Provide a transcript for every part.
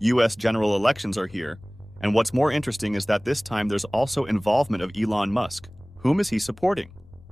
US general elections are here, and what's more interesting is that this time there's also involvement of Elon Musk. Whom is he supporting?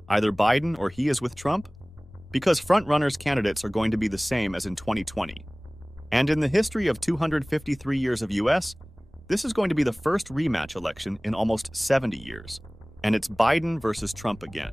Either Biden or he is with Trump? Because frontrunners candidates are going to be the same as in 2020. And in the history of 253 years of US, this is going to be the first rematch election in almost 70 years. And it's Biden versus Trump again.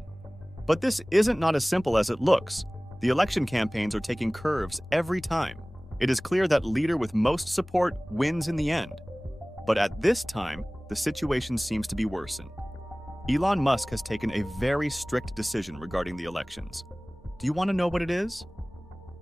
But this isn't not as simple as it looks. The election campaigns are taking curves every time. It is clear that leader with most support wins in the end. But at this time, the situation seems to be worsened. Elon Musk has taken a very strict decision regarding the elections. Do you want to know what it is?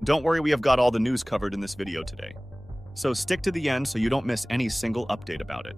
Don't worry, we have got all the news covered in this video today. So stick to the end so you don't miss any single update about it.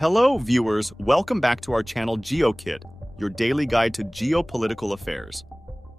Hello, viewers. Welcome back to our channel GeoKit, your daily guide to geopolitical affairs.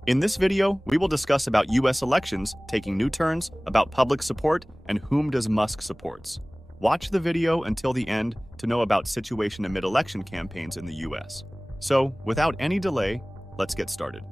In this video, we will discuss about US elections taking new turns, about public support, and whom does Musk supports. Watch the video until the end to know about situation amid election campaigns in the US. So, without any delay, let's get started.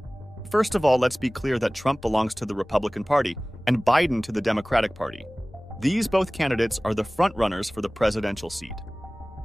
First of all, let's be clear that Trump belongs to the Republican Party and Biden to the Democratic Party. These both candidates are the frontrunners for the presidential seat.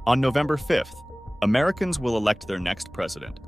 On November 5th, Americans will elect their next president.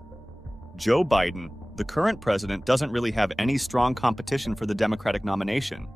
Joe Biden, the current president, doesn't really have any strong competition for the Democratic nomination,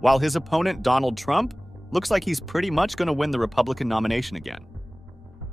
while his opponent, Donald Trump, looks like he's pretty much going to win the Republican nomination again.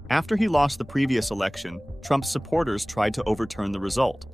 After he lost the previous election, Trump's supporters tried to overturn the result.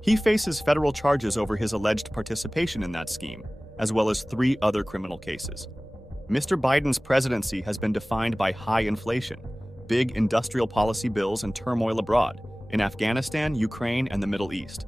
He faces federal charges over his alleged participation in that scheme, as well as three other criminal cases. Mr. Biden's presidency has been defined by high inflation, big industrial policy bills, and turmoil abroad in Afghanistan, Ukraine, and the Middle East.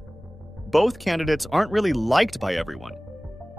Both candidates aren't really liked by everyone,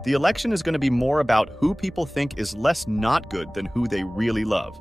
the election is going to be more about who people think is less not good than who they really love.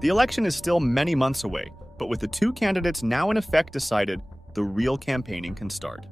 The election is still many months away, but with the two candidates now in effect decided, the real campaigning can start.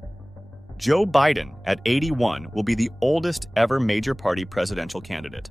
Joe Biden, at 81, will be the oldest ever major party presidential candidate.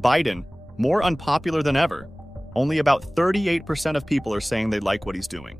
Biden, more unpopular than ever, only about 38% of people are saying they like what he's doing.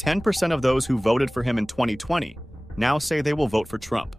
10% of those who voted for him in 2020 now say they will vote for Trump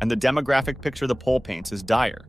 and the demographic picture the poll paints is dire,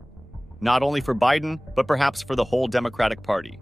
not only for Biden, but perhaps for the whole Democratic Party.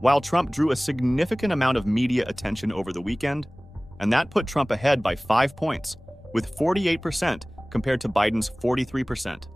While Trump drew a significant amount of media attention over the weekend, and that put Trump ahead by five points, with 48% compared to Biden's 43%.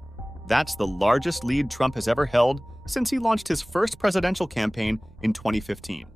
That's the largest lead Trump has ever held since he launched his first presidential campaign in 2015.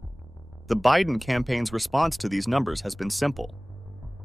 The Biden campaign's response to these numbers has been simple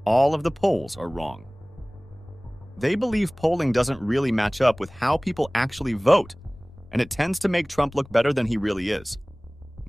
all of the polls are wrong. They believe polling doesn't really match up with how people actually vote, and it tends to make Trump look better than he really is.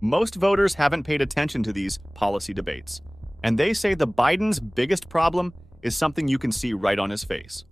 Most voters haven't paid attention to these policy debates, and they say the Biden's biggest problem is something you can see right on his face.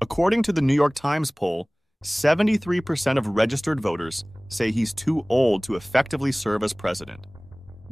According to the New York Times poll, 73% of registered voters say he's too old to effectively serve as president.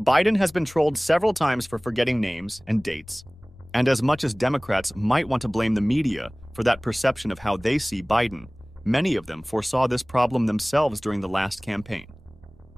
Biden has been trolled several times for forgetting names and dates, and as much as Democrats might want to blame the media for that perception of how they see Biden, many of them foresaw this problem themselves during the last campaign.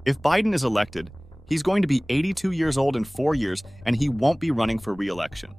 If Biden is elected, he's going to be 82 years old in four years and he won't be running for re election.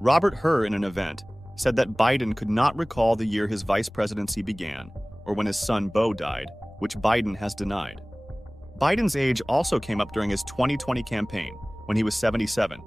Robert Hur, in an event, said that Biden could not recall the year his vice presidency began or when his son Beau died, which Biden has denied. Biden's age also came up during his 2020 campaign, when he was 77,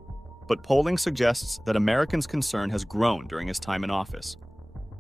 but polling suggests that Americans' concern has grown during his time in office.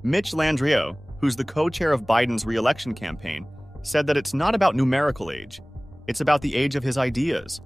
Mitch Landrieu, who's the co chair of Biden's reelection campaign, said that it's not about numerical age, it's about the age of his ideas.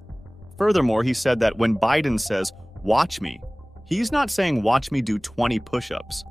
Furthermore, he said that when Biden says, Watch me, he's not saying, Watch me do 20 push ups.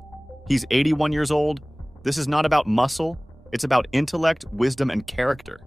He's 81 years old. This is not about muscle, it's about intellect, wisdom, and character.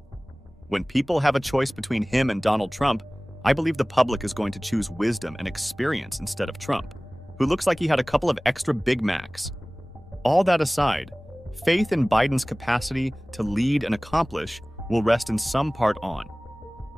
When people have a choice between him and Donald Trump, I believe the public is going to choose wisdom and experience instead of Trump, who looks like he had a couple of extra Big Macs. All that aside, faith in Biden's capacity to lead and accomplish will rest in some part on.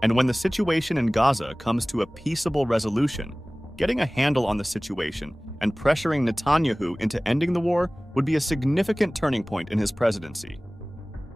And when the situation in Gaza comes to a peaceable resolution, getting a handle on the situation and pressuring Netanyahu into ending the war would be a significant turning point in his presidency.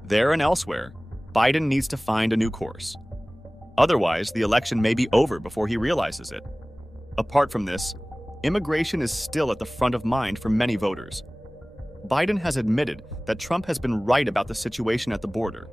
There and elsewhere, Biden needs to find a new course. Otherwise, the election may be over before he realizes it. Apart from this, immigration is still at the front of mind for many voters. Biden has admitted that Trump has been right about the situation at the border.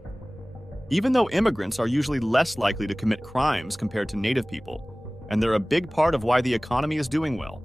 Even though immigrants are usually less likely to commit crimes compared to native people, and they're a big part of why the economy is doing well,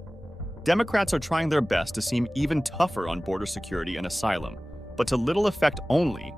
Democrats are trying their best to seem even tougher on border security and asylum, but to little effect only.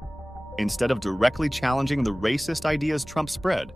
Instead of directly challenging the racist ideas Trump spread,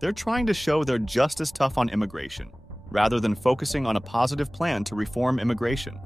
they're trying to show they're just as tough on immigration, rather than focusing on a positive plan to reform immigration.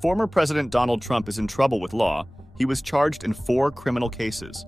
Former President Donald Trump is in trouble with law. He was charged in four criminal cases.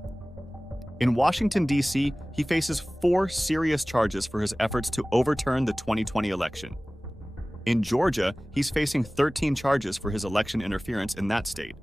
In Washington, D.C., he faces four serious charges for his efforts to overturn the 2020 election. In Georgia, he's facing 13 charges for his election interference in that state.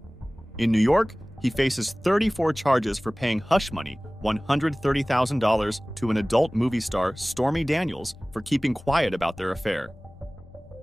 In New York, he faces 34 charges for paying hush money, $130,000, to an adult movie star, Stormy Daniels, for keeping quiet about their affair.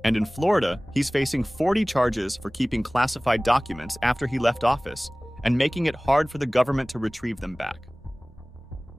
And in Florida, he's facing 40 charges for keeping classified documents after he left office and making it hard for the government to retrieve them back.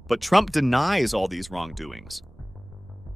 But Trump denies all these wrongdoings.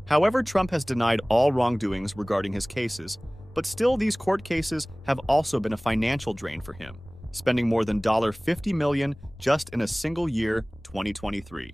However, Trump has denied all wrongdoings regarding his cases, but still these court cases have also been a financial drain for him, spending more than 50 million just in a single year, 2023.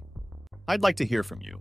I'd like to hear from you.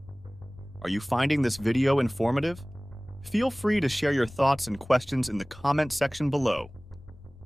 Are you finding this video informative? Feel free to share your thoughts and questions in the comment section below.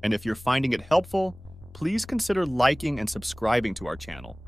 And if you're finding it helpful, please consider liking and subscribing to our channel.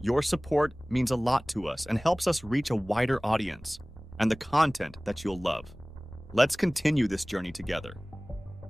Your support means a lot to us and helps us reach a wider audience and the content that you'll love. Let's continue this journey together.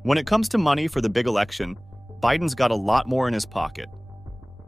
When it comes to money for the big election, Biden's got a lot more in his pocket.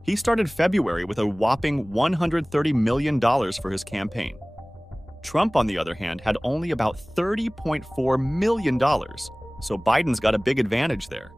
He started February with a whopping $130 million for his campaign. Trump, on the other hand, had only about $30.4 million, so Biden's got a big advantage there.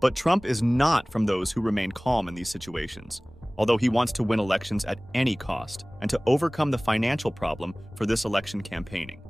But Trump is not from those who remain calm in these situations although he wants to win elections at any cost and to overcome the financial problem for this election campaigning.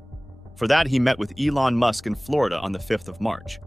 For that, he met with Elon Musk in Florida on the 5th of March.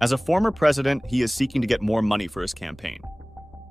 As a former president, he is seeking to get more money for his campaign.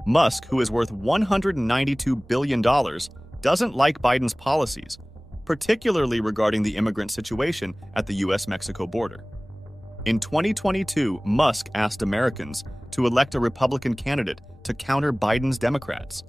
Musk, who is worth $192 billion, doesn't like Biden's policies, particularly regarding the immigrant situation at the US Mexico border. In 2022, Musk asked Americans to elect a Republican candidate to counter Biden's Democrats.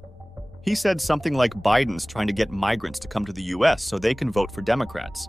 He said something like Biden's trying to get migrants to come to the US so they can vote for Democrats,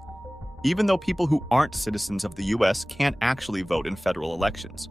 even though people who aren't citizens of the US can't actually vote in federal elections.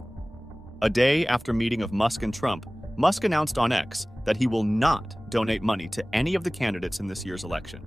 A day after meeting of Musk and Trump, Musk announced on X that he will not donate money to any of the candidates in this year's election,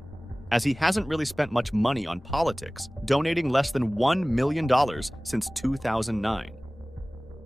as he hasn't really spent much money on politics, donating less than $1 million since 2009.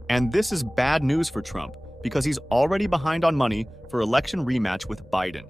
And this is bad news for Trump because he's already behind on money for election rematch with Biden.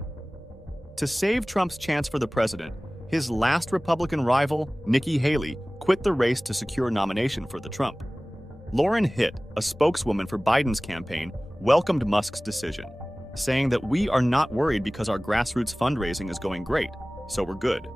To save Trump's chance for the president, his last Republican rival, Nikki Haley, quit the race to secure nomination for the Trump. Lauren Hitt, a spokeswoman for Biden's campaign, welcomed Musk's decision, saying that we are not worried because our grassroots fundraising is going great, so we're good.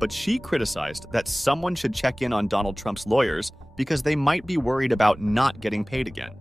But she criticized that someone should check in on Donald Trump's lawyers because they might be worried about not getting paid again.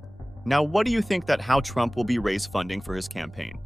Now, what do you think that how Trump will be raise funding for his campaign?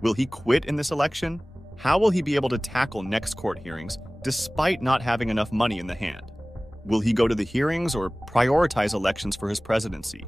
Will he quit in this election? How will he be able to tackle next court hearings despite not having enough money in the hand? Will he go to the hearings or prioritize elections for his presidency?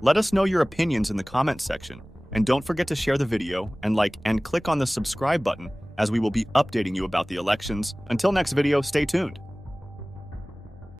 Let us know your opinions in the comments section, and don't forget to share the video and like and click on the subscribe button as we will be updating you about the elections. Until next video, stay tuned.